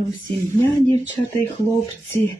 Гарного всім дня, дівчата і хлопці.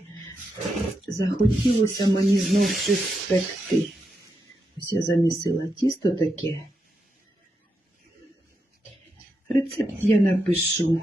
Захотілося мені знов щось спекти. Ось я замісила тісто таке. Рецепт я напишу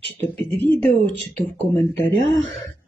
чи то під відео, чи то в коментарях.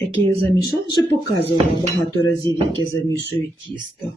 Як я його замішала, вже показувала багато разів, як я замішую тісто.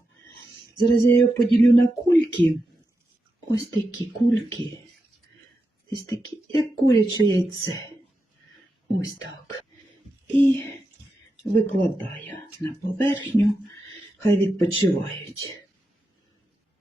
Зараз я його поділю на кульки. Ось такі кульки. Ось такі, як куряче яйце. Ось так. І викладаю на поверхню, хай відпочивають.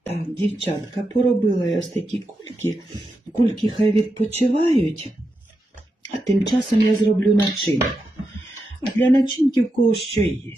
Так, дівчатка, поробила я ось такі кульки. Кульки хай відпочивають, а тим часом я зроблю начинку. А для начинки в кого що є?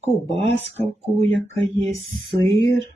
Ковбаска в кого яка є, сир.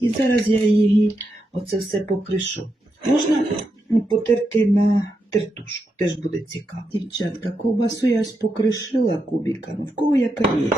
І зараз я її оце все покришу. Можна ну, потерти на тертушку, теж буде цікаво. Дівчатка, ковбасу я ось покришила кубиками. В кого яка є?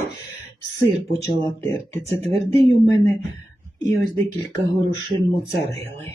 Сир почала терти. Це твердий у мене. І ось декілька горошин моцарели.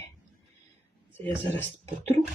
Це я зараз потру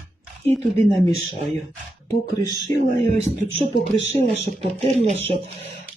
і туди намішаю. Покришила я ось тут, що покришила, що потерла, що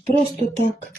просто так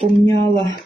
помняла.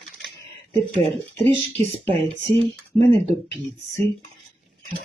Тепер трішки спецій. У мене до піци.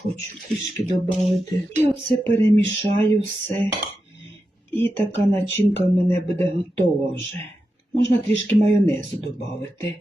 Хочу трішки додати. І оце перемішаю все. І така начинка в мене буде готова вже. Можна трішки майонезу додати,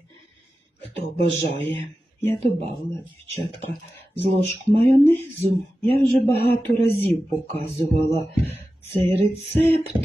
хто бажає. Я додала, дівчатка, з ложку майонезу. Я вже багато разів показувала цей рецепт.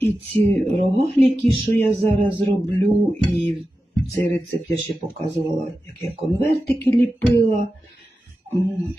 І ці рогаліки, що я зараз роблю, і цей рецепт я ще показувала, як я конвертики ліпила. От.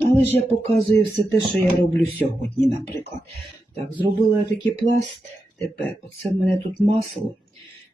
Але ж я показую все те, що я роблю сьогодні, наприклад. Так, зробила я такий пласт. Тепер оце в мене тут масло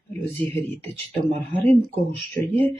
розігріти, чи то маргарин, кого що є.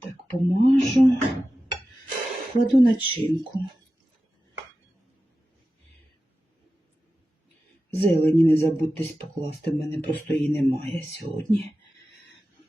Так, помажу, кладу начинку. Зелені не забудьтесь покласти, в мене просто її немає сьогодні.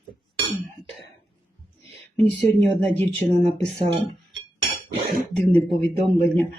От. Мені сьогодні одна дівчина написала дивне повідомлення.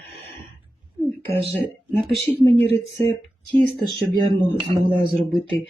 Каже, напишіть мені рецепт тіста, щоб я змогла зробити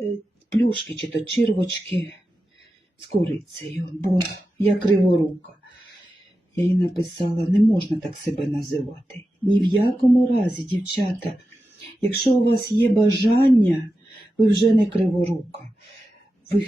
е, плюшки чи то червочки з курицею, бо я криворука. Я їй написала, не можна так себе називати. Ні в якому разі, дівчата, якщо у вас є бажання, ви вже не криворука. Ви,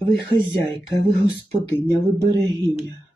ви хазяйка, ви господиня, ви берегиня.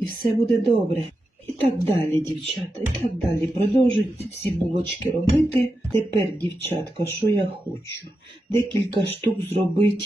І все буде добре. І так далі, дівчата, і так далі. Продовжуйте всі булочки робити. Тепер, дівчатка, що я хочу? Декілька штук зробити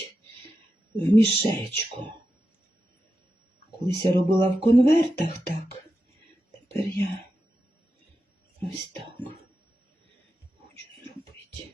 в мішечку. Колись я робила в конвертах так. Тепер я ось так хочу зробити.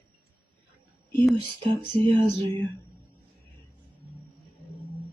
І ось так зв'язую.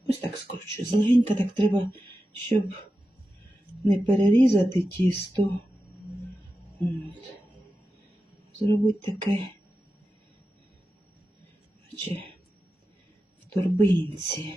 Ось так скручую. Злегенька так треба, щоб не перерізати тісто. От. Зробити таке, наче в торбинці.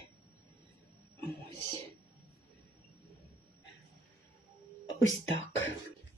Ось. Ось так.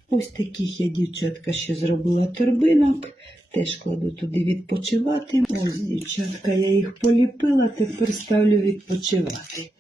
Ось таких я, дівчатка, ще зробила торбинок. Теж кладу туди відпочивати. Ось, дівчатка, я їх поліпила, тепер ставлю відпочивати.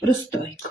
Розстойко.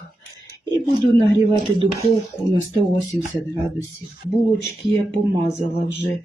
І буду нагрівати духовку на 180 градусів. Булочки я помазала вже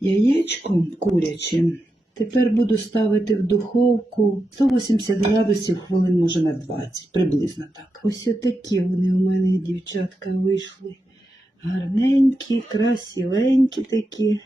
яєчком курячим. Тепер буду ставити в духовку 180 градусів, хвилин може на 20, приблизно так. Ось отакі вони у мене, дівчатка, вийшли. Гарненькі, красивенькі такі.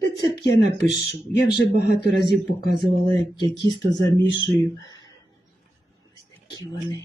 Рецепт я напишу. Я вже багато разів показувала, як я тісто замішую. Ось такі вони